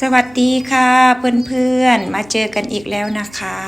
สวัสดีค่ะเพื่อนๆ มาเจอกันอีกแล้วนะคะ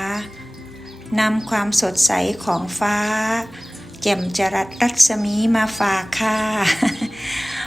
นำความสดใสของฟ้า แจ่มจรัสรัศมีมาฝากค่ะ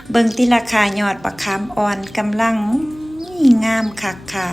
เบิงที่ราคายอดประคามอ่อนกำลังงามคักค่ะ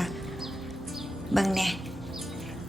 เบิงเนี่ย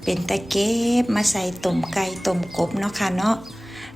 เป็นตะเก็บมาใส่ต้มไก่ต้มกบเนาะค่ะเนาะ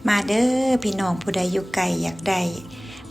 มาเด้อพี่น้องผู้ใดอยู่ไก่อยากได้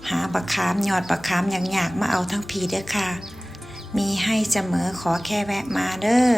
หาบักขามยอดบักขามอย่ากๆมาเอาทั้งพีเด้อค่ะ มีให้เสมอขอแค่แวะมาเด้อ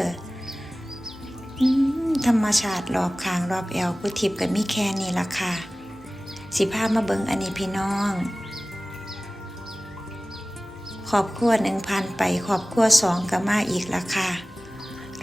ธรรมชาติรอบคางรอบแอวผู้ทิพย์กันมีแค่นี้ละค่ะ สิภาพมาเบิงอันนี้พี่น้อง ขอบครัวหนึ่งพันไปขอบครัวสองก็มาอีกละค่ะ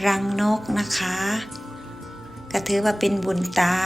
รังนกนะคะ ก็ถือว่าเป็นบุญตา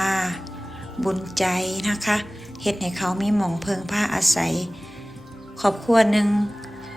บุญใจนะคะเฮ็ดให้เขามีหม่องเพิงผ้าอาศัยครอบครัวหนึ่ง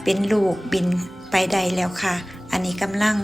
เป็นลูกบิน ไปใดแล้วค่ะ อันนี้กำลัง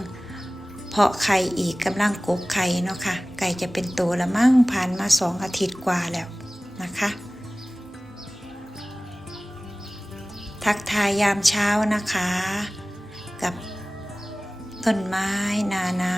เพาะไข่อีกกำลังกกไข่เนาะค่ะ ไก่จะเป็นตัวละมั่งผ่านมาสองอาทิตย์กว่าแล้วนะคะ ทักทายยามเช้านะคะ กับต้นไม้นานา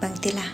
บางติละ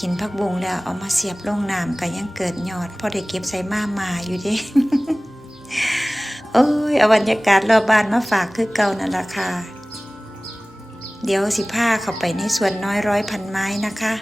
กินผักบุงแล้วเอามาเสียบลงน้ำก็ยังเกิดยอดพอได้เก็บใส่มามาอยู่ด้ โอ้ยเอาบรรยากาศรอบบ้านมาฝากคือเก่านั่นละค่ะ เดี๋ยวสิผ้าเข้าไปในส่วนน้อยร้อยพันไม้นะคะ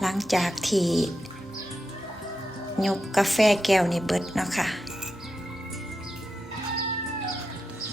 หลังจากที่ยกกาแฟแก้วนี่เบิดเนาะคะ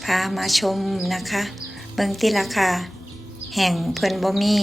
พามาชมนะคะ เบิ่งติละค่ะแห่งเพิ่นบ่มี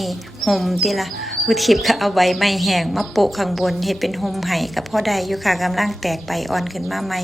ห่มติละผู้ทิพย์ก็เอาใบไม้แห้งมาโปะข้างบนเฮ็ดเป็นห่มไห้กับพ่อใดอยู่ค่ะกำลังแตกใบอ่อนขึ้นมาใหม่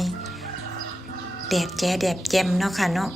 แดดแจ้แดดแจ่มเนาะค่ะเนาะ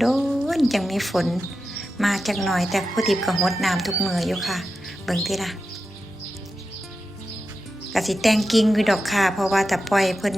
โดนๆจังมีฝน มาจักหน่อยแต่ผู้ทิพย์ก็หดน้ำทุกมืออยู่ค่ะ เบิ่งติละกะสิแต่งกิ่งอยู่ดอกค่ะ เพราะว่าแต่ปล่อยเพิ่น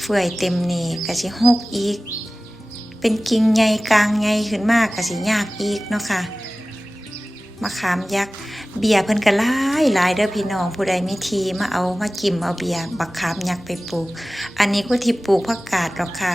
เฟื่อยเต็มนี่กะสิหกอีก เป็นกิ่งใหญ่กลางใหญ่ขึ้นมากกะสิยากอีกเนาะค่ะมะขามยักษ์ เบียร์เพิ่นก็หลายหลายเด้อพี่น้องผู้ใดมีทีมาเอามาจิ้มเอาเบียร์บักขามยักษ์ไปปลูก อันนี้ก็ที่ปลูกผักกาดหรอกค่ะ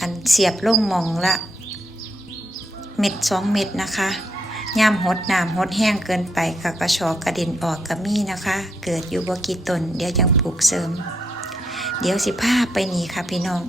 อันเสียบลงมองละเม็ดสองเม็ดนะคะย่ามหดน้ำหดแห้งเกินไปกับกระชอกระเด็นออกกระมีนะคะ เกิดอยู่บ่กี่ตนเดี๋ยวจังปลูกเสริม เดี๋ยวสิพาไปนี่ค่ะพี่น้อง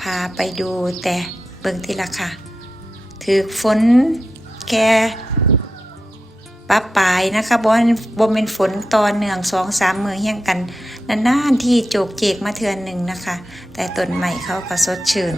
พาไปดูแต่เบิ่งทีละค่ะถือฝนแค่ ปะปลายนะคะบ่บ่เป็นฝนตอนเนื่องสองสามมือเฮี้ยงกันนานๆที่โจกเจกมาเทือนหนึ่งนะคะ แต่ต้นใหม่เขาก็สดชื่น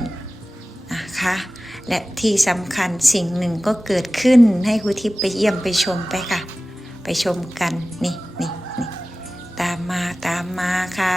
นะคะและที่สำคัญสิ่งหนึ่งก็เกิดขึ้นให้ครูทิพย์ไปเยี่ยมไปชมไปค่ะ ไปชมกันนี่นี่นี่ตามมาตามมาค่ะ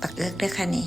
ปักเอิกด้วยค่ะนี่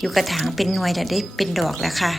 อยู่กระถางเป็นหน่วยแต่ได้เป็นดอกแล้วค่ะ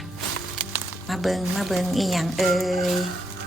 มาเบิงมาเบิงอีหยังเอ่ย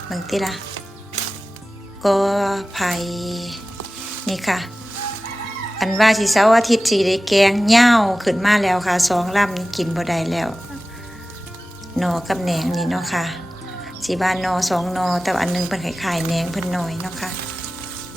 เบิงติละก็ไผ่นี่ค่ะ อันว่าสิเสาร์อาทิตย์สีได้แกงเหย้าขึ้นมาแล้วค่ะสองลำนี่กินบ่ได้แล้วนอกับแหนงนี่เนาะค่ะสีบ้านนอสองนอแต่อันหนึงเป็นไข่ไข่แหนงเพิ่นน้อยเนาะค่ะ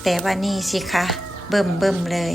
แต่ว่านี่สิคะเบิ่มเบิ่มเลย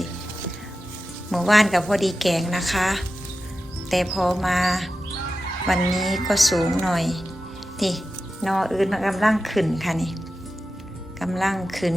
เมื่อวานกับพอดีแกงนะคะ แต่พอมา วันนี้ก็สูงหน่อยนี่นออื่นกำลังขึ้นค่ะนี่กำลังขึ้น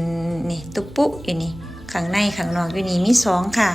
นี่ตุ๊ปปุ๊อยู่นี่ข้างในข้างนอกอยู่นี่มีสองค่ะ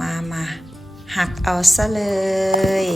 มามาหักเอาซะเลย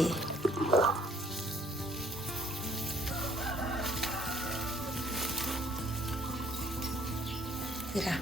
นี่ค่ะ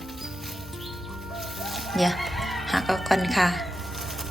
เดี๋ยวหักเอาก่อนค่ะ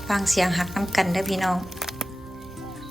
ฟังเสียงหักน้ำกันเด้อพี่น้อง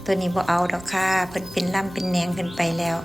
ตัวนี้บ่เอาดอกค่ะเพิ่นเป็นล่ำเป็นแนงขึ้นไปแล้ว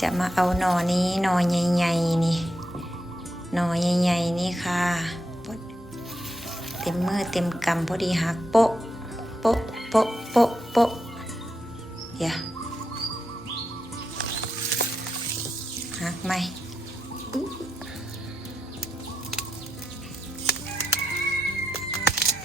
จะมาเอาหนอนี้หนอใหญ่ๆนี่หนอใหญ่ๆนี่ค่ะเต็มมือเต็มกำพอดีหักโป๊ะโป๊ะโป๊ะโป๊ะโป๊ะเดี๋ยวหักไหม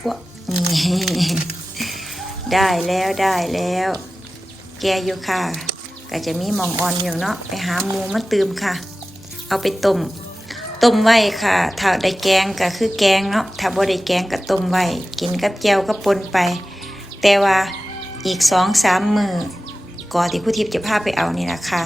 พวกนี่ ได้แล้วได้แล้ว แกอยู่ค่ะ ก็จะมีมองอ่อนอยู่เนาะไปหาหมูมาตืมค่ะ เอาไปต้มต้มไว้ค่ะ ถ้าได้แกงก็คือแกงเนาะถ้าบ่ได้แกงก็ต้มไว้กินกับแจวก็ปนไป แต่ว่าอีกสองสามมือก่อนที่ผู้ทิพย์จะพาไปเอานี่นะคะ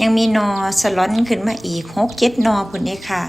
ยังมีนอสล้อนขึ้นมาอีกหกเจ็ดนอพุ่นเนี่ยค่ะ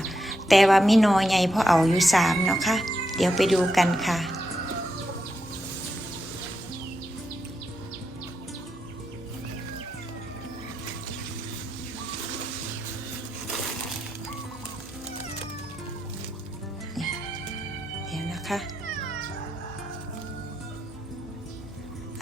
แต่ว่ามีนอใหญ่พอเอาอยู่สามเนาะค่ะ เดี๋ยวไปดูกันค่ะ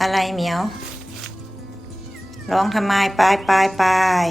อะไรเหมียวร้องทำไมปลายปลายปลาย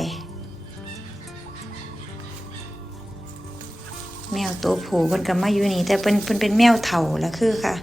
แมวตัวผูเพิ่นก็มาอยู่นี่แต่เป็นเพิ่นเป็นแมวเถ่าละคือค่ะ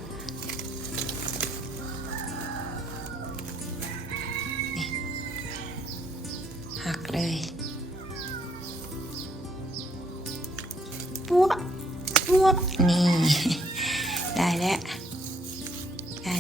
หักเลยปั๊วปั๊วนี่ ได้แล้ว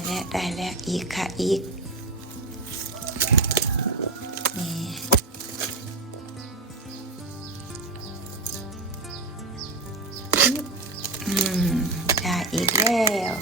แล้วได้แล้วอีกค่ะอีกนี่อืมได้อีกแล้ว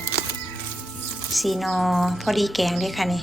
สีนอพอดีแกงเลยค่ะนี่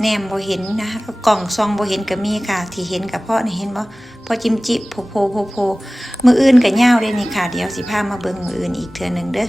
แนมบ่เห็นนะก็กล่องซองบ่เห็นก็มีค่ะ ที่เห็นกับพ่อนี่เห็นบ่พอจิมจิโพโพโพโพมืออื่นกับย่าวเลยนี่ค่ะ เดี๋ยวสิพามาเบิ่งมืออื่นอีกเทื่อหนึ่งเด้อ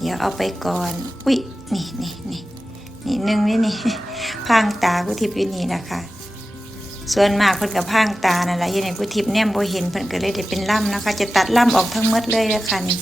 เดี๋ยวเอาไปก่อน อุ้ยนี่นี่นี่นี่หนึ่งนี่นี่พางตาผู้ทิพย์อยู่นี่นะคะส่วนมากเพิ่นกับพางตานั่นแหละยังในผู้ทิพย์แนมบ่เห็นเพิ่นก็เลยได้เป็นล่ำนะคะ จะตัดล่ำออกทั้งมดเลยแล้วค่ะนี่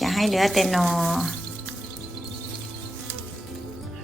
จะให้เหลือแต่นอ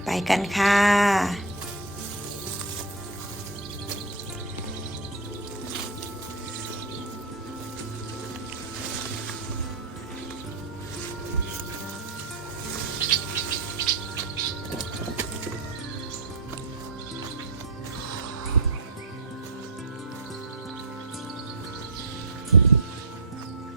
ไปกันค่ะ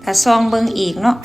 ถ้าซองเบิ่งอีกเนาะ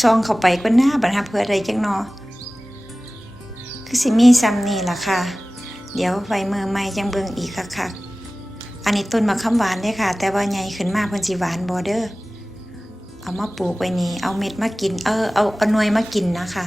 ซองเข้าไปก็หน้าบัดหาเพื่ออะไรจังนอคือสิมีซ้ำนี่ล่ะค่ะ เดี๋ยวไว้มือใหม่จังเบิ่งอีกคักๆอันนี้ต้นมะขามหวานเด้ค่ะ แต่ว่าใหญ่ขึ้นมาเพิ่นสิหวานบ่เด้อเอามาปลูกไว้นี่เอาเม็ดมากิน เออเอาเอาหน่วยมากินนะคะ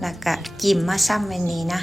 แล้วก็กิ่มมาซ้ำไว้นี่นะ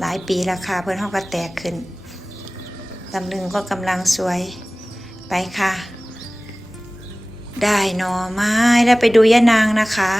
หลายปีราคาเพิ่นเฮาก็แตกขึ้นตำลึงก็กำลังสวยไปค่ะ ได้หนอไม้แล้วไปดูยะนางนะคะ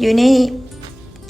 อยู่ใน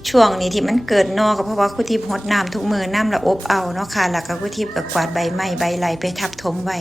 ช่วงนี้ที่มันเกิดนอก็เพราะว่าคุทิพย์หดน้ำทุกมือน้ำละอบเอาเนาะค่ะแล้วก็คุทิพย์กับกวาดใบไม้ใบไหลไปทับถมไว้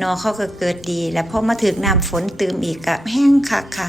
นอเขาก็เกิดดี แล้วพอมาถึงน้ำฝนตืมอีกก็แห้งคักค่ะ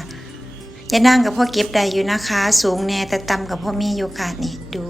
ยะนางกับพ่อเก็บได้อยู่นะคะ สูงแน่แต่ต่ำกับพ่อมีอยู่ค่ะนี่ดู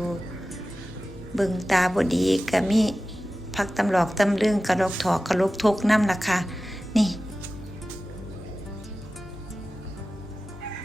เบิ่งตาบดีก็มี พักตำหลอกตำลึงกระลกถอกกระลกทกน้ำราคานี่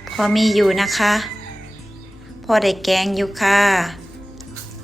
พอมีอยู่นะคะ พอได้แกงอยู่ค่ะ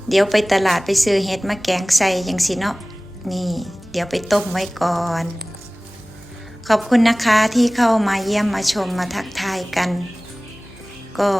เดี๋ยวไปตลาดไปซื้อเห็ดมาแกงใส่ยังสิเนาะนี่ เดี๋ยวไปต้มไว้ก่อน ขอบคุณนะคะที่เข้ามาเยี่ยมมาชมมาทักทายกัน ก็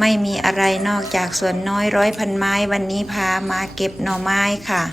ไม่มีอะไรนอกจากส่วนน้อยร้อยพันไม้วันนี้พามาเก็บหน่อไม้ค่ะ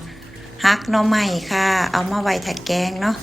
ฮักหน่อไม้ค่ะ เอามาไว้ถัดแกงเนาะ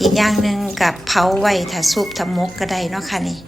อีกอย่างหนึ่งกับเผาไว้ถ้าซุปทำมกก็ได้เนาะค่ะนี่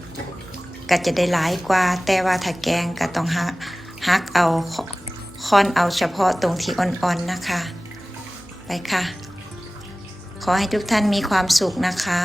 ก็จะได้หลายกว่า แต่ว่าถ้าแกงก็ต้องฮักฮักเอาค้อนเอาเฉพาะตรงที่อ่อนๆนะคะ ไปค่ะ ขอให้ทุกท่านมีความสุขนะคะ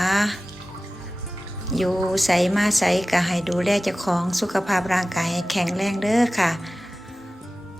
อยู่ใสมาใสก็ให้ดูแลเจ้าของสุขภาพร่างกายให้แข็งแรงเด้อค่ะ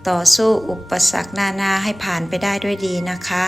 ต่อสู้อุปสรรคนานาให้ผ่านไปได้ด้วยดีนะคะ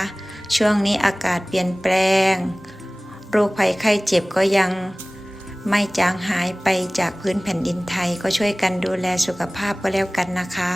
ช่วงนี้อากาศเปลี่ยนแปลง โรคภัยไข้เจ็บก็ยังไม่จางหายไปจากพื้นแผ่นดินไทยก็ช่วยกันดูแลสุขภาพก็แล้วกันนะคะ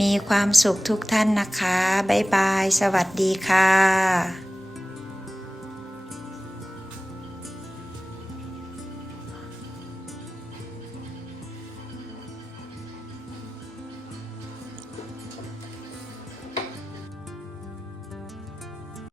มีความสุขทุกท่านนะคะ บ๊ายบาย สวัสดีค่ะ